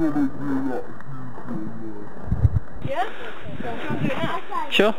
Yeah? Okay. Sure.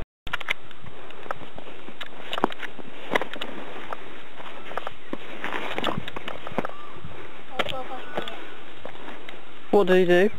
What did he do?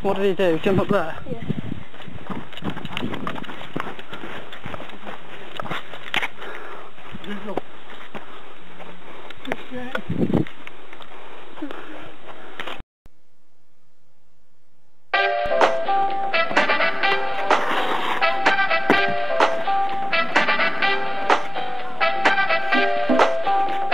What did he do? Jump up there? Yeah.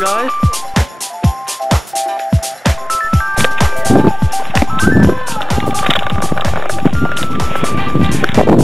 guys.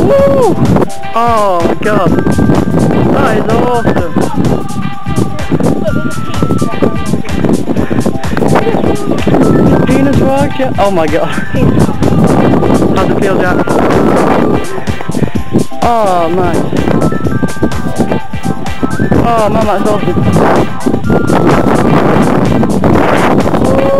Woo! Oh my god. That is awesome. Penis rocket. Oh my god. How's it feel, Jack? Oh, nice. Oh man, that's awesome. Thank you.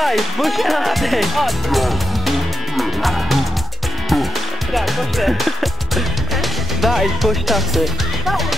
That is push it. That is bushtastic. That was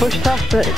bushtastic. Push.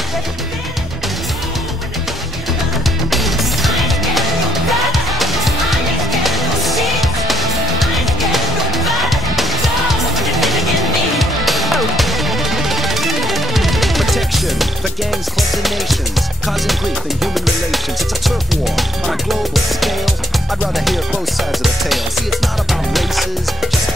The gang's cleansing nations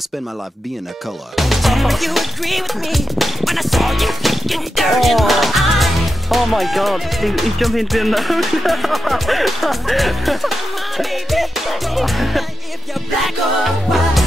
spend my life being a color. If you agree with me when I saw you kicking dirt in my eye. Oh my god, he's, he's jumping into the unknown. My baby, it don't matter if you're black or white.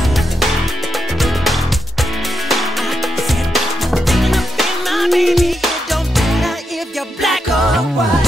I said, you're thinking of being my baby. It don't matter if you're black or white.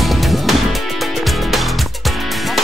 I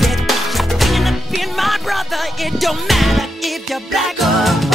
said, you're thinking of being my brother. It don't matter if you're black or